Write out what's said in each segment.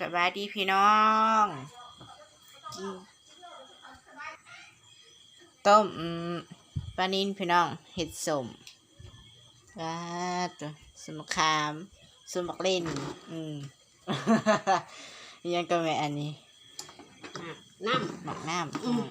สบายดีพี่น้องกินต้มอืมปลานินพี่น้องเห็ดสมว้าตัวสมะขามสมบักเล่น อืมยังก็แม่อันนี้น้หมักน้ำอืม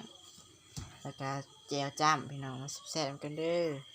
แล้วก็แจวจ้ำพี่น้องมาแซ่บๆกันเด้อำ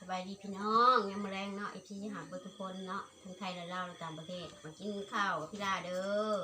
สบายดีพี่น้องยังมาแรงเนาะไอพี่หาเบอร์ทุกคนเนาะทั้งไทยและลาวและต่างประเทศมากินข้าวกับพี่ดาเด้อ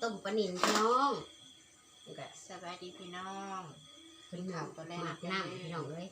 ต้มปลาหนินพี่น้องนี่ก็สบายดีพี่น้องเป็นหมูข้าวตัวแรกหมักน้ำพี่น้องเลย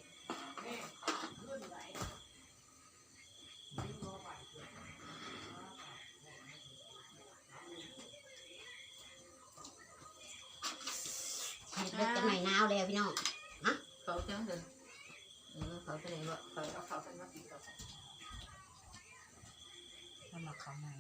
เห็ดเล็กจะไหนหนาวแล้วพี่น้องเขาจังเลย เออเขาจะไหนบ่เขาเอาเขาเป็นมาปีเขามาหมักข้าวใหม่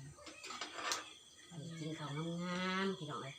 กินข้าวงามๆพี่น้องเลย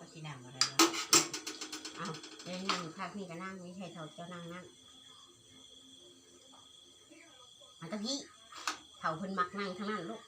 ก็ที่นำอะไรวะเอาเล่นนั่งพักนี่ก็นั่งนี่ให้เท่าเจ้านั่งนั่งมาตะกี้เท่าเพิ่นมักนั่งทั้งนั้นลูก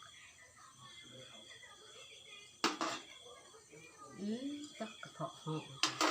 อืมจอกกระเพาะห้อง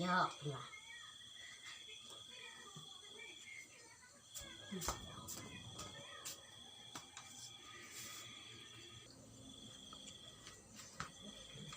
จอกดีกว่า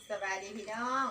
สบายดีพี่น้อง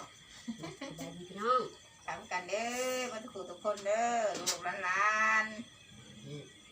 สบายดีพี่น้องทำกันเด้อมาทุกคนทุกคนเด้อลูกหลาน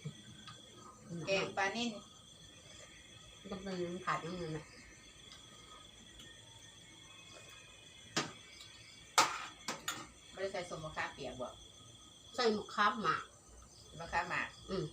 ๆเก่งปลานิ่นต้องเป็นผัดน้ำเงินน่ะ ไม่ได้ใส่สมมะขามเปียกบ่ใส่หมกข้าวหมากมะขามหมากอืม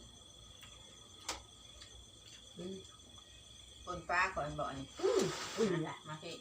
ปนปลาก่อนบ่นี่อืมอุ่นแหละมาพี่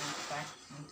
มาไปอืม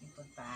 นี่ปนปลา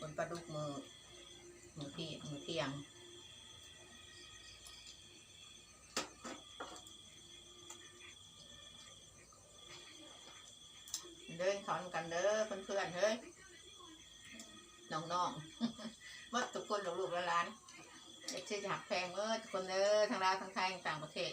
ปนปลาดุกมือมือที่มือเที่ยงเดินขอนกันเด้อเพื่อนๆเฮ้ย น้องๆหมดทุกคนลูกๆหลานๆเด็กชื่อหักแพงเมื่อทุกคนเด้อทั้งลาวทั้งไทยทั้งต่างประเทศ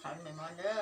ขอนไม่มอนเด้อ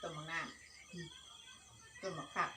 ต้มมังน้ำต้มมะขับ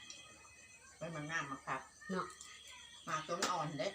ไว้มังน้ำมะขับเนาะหมากต้นอ่อนเด้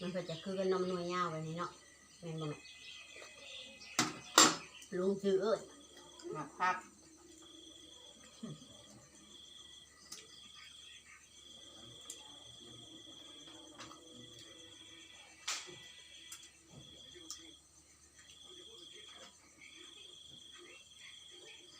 มันก็จะคือกันนมนวยยาวไปนี่เนาะเป็นบ่แม่ ลุงชื่อเอ้ยหมากขับ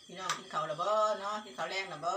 พี่น้องกินเขาวและบ่เนาะกินเขาวแรงและบ่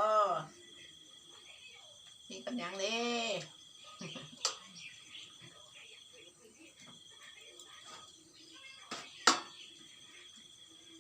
กินกับหยังเด้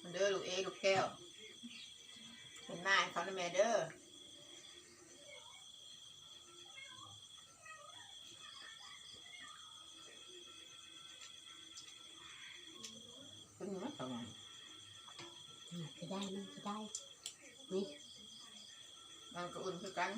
มันเด้อลูกเอลูกแก้วเป็นหน้าให้เขานะแม่เด้อเป็นยังไงต่อมาอะจะได้มันจะได้ นี่มันก็อุ่นคือกัน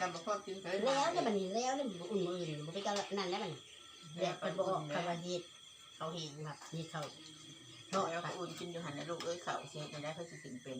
ดำมาพอกินไปแล้วเนี่ยมันนี่แล้วเนี่ยมันอุ่นมืออื่นมันไปกันนั่นแล้วมันแดดเป็นบ่ออกคำว่าเฮ็ดเขาเห็นครับเฮ็ดเขา เพราะแล้วคก็รับอุ่นกินอยู่หันนะลูกเอ้ยเขาเสียจะได้เขาสิกินเป็น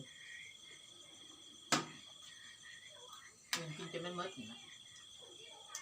อุ่นกินจะไม่หมดนี่นะ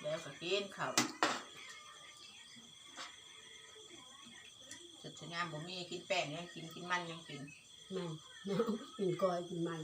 แล้วก็กินเขาวสุดสวยงามบ่มีกินแป้งยังกินกินมันยังกินมันเนาะกินกอยกินมัน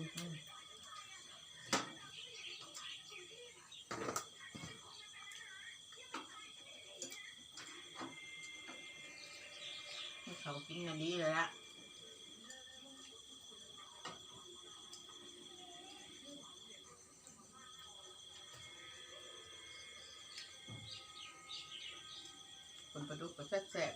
กก็แซ่บ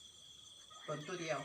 ๆผลตัวเดียว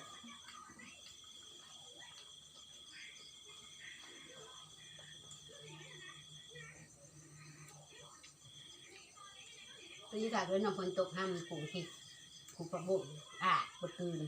บรรยากาศด้วยน้ำฝนตกห้ามผูกที่ผูกประบุอะบดคืน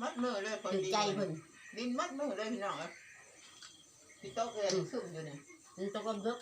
มัดมือเลยคนถึงดีใจเพิ่นดินมัดมือเลยพี่น้องเอ้ยพี่โต๊ะเอือนขึ้นอยู่เนี่ยมันต้องก็เบิก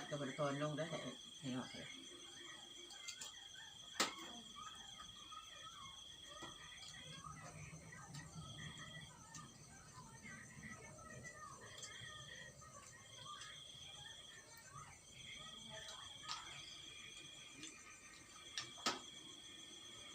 ตว์กับบริกรลงได้ให้ให้หน่อยเลย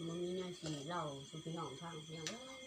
มันมีแนวสีเล่าสุพี่น้องฟังพี่น้งเอ้ย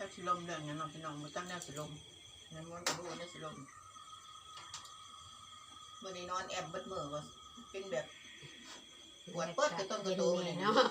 ถ้าสิลมเรื่องนั้นเนาะพี่น้องมันตั้งแนวสิลมงั้นมันก็รู้ว่าแนวสิลมมื่อนี้นอนแอบเบิดมือว่าเป็นแบบปวดเปิดกระต้นกระโตเย็เลยนเนาะเนาะ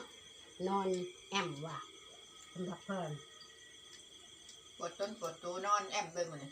นอนแอมว่ะสำหรับเพิ่นปวดต้นปวดตัวนอนแอบเบิดมือ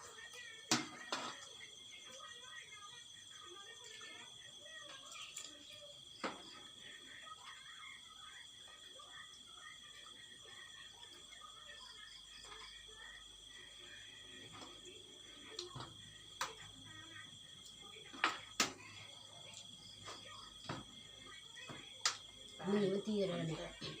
มันมีวัน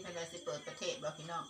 เห็นเพิ่นว่าสิเปิดประเทศบ่พี่น้อง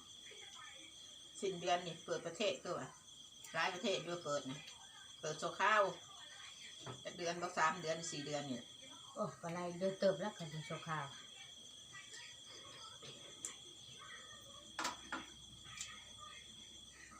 สิ้นเดือนนี่เปิดประเทศก็ว่าหลายประเทศด้วยเปิดนะเปิดโซข้าวจักเดือนบ่สามเดือนสี่เดือนเนี่ยโอ้ก็ไรเดินเติบแล้วกันทางโชว์ข่าว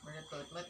มันจะเปิดหมืด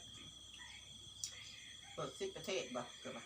เปิดสิบประเทศบ่เกิดบ่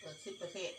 เปิดสิบประเทศ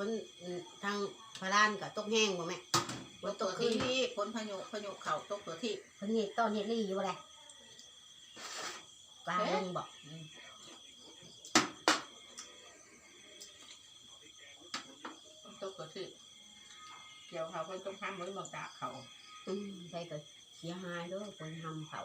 คนอืมทางพารานกับตกแห้งบ่แม่บนตัวที่พ้นพายุพายุเข่าตกตัวที่เพิ่นเฮ็ดตอนเฮ็ดลี่อยู่บ่แหละกลางลงบ่อืมตกตัวที่เกี่ยวเขาก็ต้องทำไว้บางตากเขาอืมใส่ก็เสียหายเด้อคนทำเผา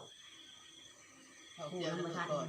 เขาเกี่ยวแล้วก่อน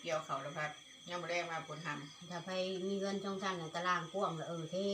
เกี่ยวเขาแล้วพัด ยังมาแรงมาผลทถ้าไปมีเงินช่องชั้นน่ะตารางกว้างแล้วเออเท่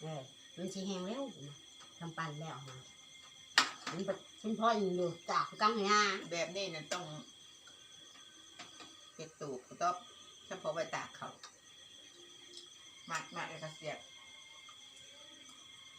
เออมันสิแห้งแล้วทำปั่นแล้วมามันเป็นเป็นพ่ออยู่จากกลางหน้าำแบบนี้เนี่ยต้องเก็บตูบก็ต้องเฉพาะไว้ตากเขามัดมัดแล้วก็เสียบ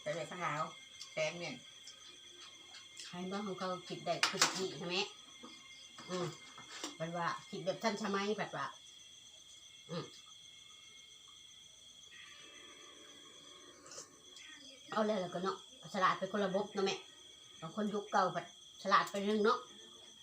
ไปไว้ข้างหลังแสงเนี่ยใครบ้างของเขาคิดได้คือดีใช่ไหมอืม เป็นว่าคิดแบบท่านสมัยแบบว่าอืมเอาเลยแล้วก็เนาะฉลาดไปคนละบบเนาะแม่บางคนยุคเก่าแบบฉลาดไปเรื่องเนาะ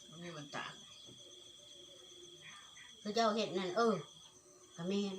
มันมีมันตากคือเจ้าเห็นนั่นเออก็แม่น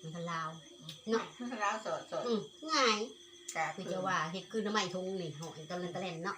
มันก็ลาวเนาะข้างหลังสดสดอืมง่ายกาคือจะว่าเห็ดคือน้ำไม้ทุงนี่หอยตะเลนตะเลนเนาะ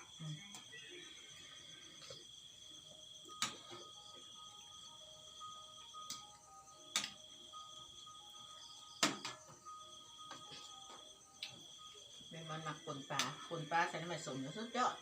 มันหมักปนปลาปนปลาใส่น้ำมันสมแล้วสุดยอด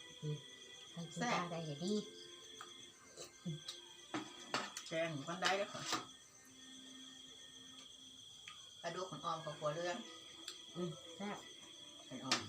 ทางกินทางใดอย่าดีแกงกันได้แล้วค่ะกระดูกของออมของหัวเรื่องอืมแซ่บเป็นออม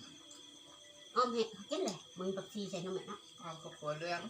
อ้อมเห็ดกินเลยมึงปักชีใส่น้ำแม่เนาะออมของหัวเรื่อง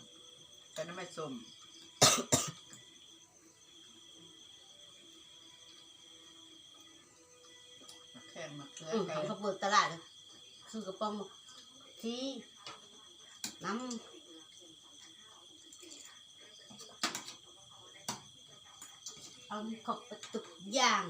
ใส่น้ำมันส้มมะแข้งมะเขืออืมไก่เขาก็เปิดตลาด ซื้อกระป๋องบักชีน้ำเอาขอบประตุกอย่าง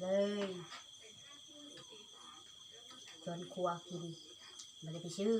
เลยชวนครัวกินไม่ได้ไปชื่อ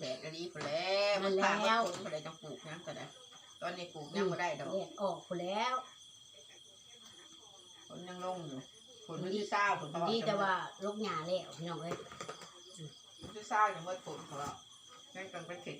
แดดก็ดีพอแล้วมันพามาคนพอได้จังปลูกยังก็ได้ ตอนนี้ปลูกยังไม่ได้ดอกแดดออกพอแล้วฝน ยังลงอยู่ฝนมันที่เศร้าฝนเขาบอกดีแต่ว่าลูกหญ้าแล้วพี่น้องเอ้ยมันที่เศร้าอย่างว่าฝนเขาบอกงั้นกันไปผิด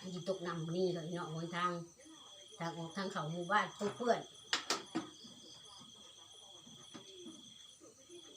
มันสิตกน้ำนี่เลยเนาะหนทาง ทางออกทางเขาหมู่บ้านเปื้อนๆ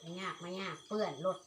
ไม่ยากไม่ยากเปื้อนรถ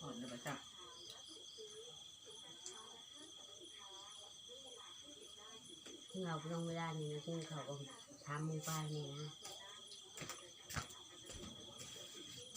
ฝนเลยประจัก ที่ เราลงเวลานี่นะที่เขาก็ทำหมู่บ้านนี่นะ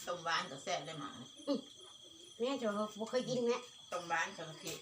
ต้มหวานกับแซ่บได้หมาแม่จะบ่เคยกินไหมต้มหวานกับกะทิ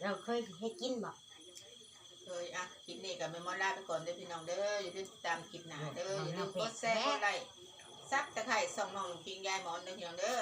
เราเคยให้กินบ่เคยอะคลิปนี้กับเมมอลาไปก่อนเด้อพี่น้องเด้ออย่าลืมติดตามคลิปหน้าเด้ออย่าลืมกดแชร์กดไลค์ซับตะไคร้ส่องน้องกิงยายหมอนเด้อพี่น้องเด้อ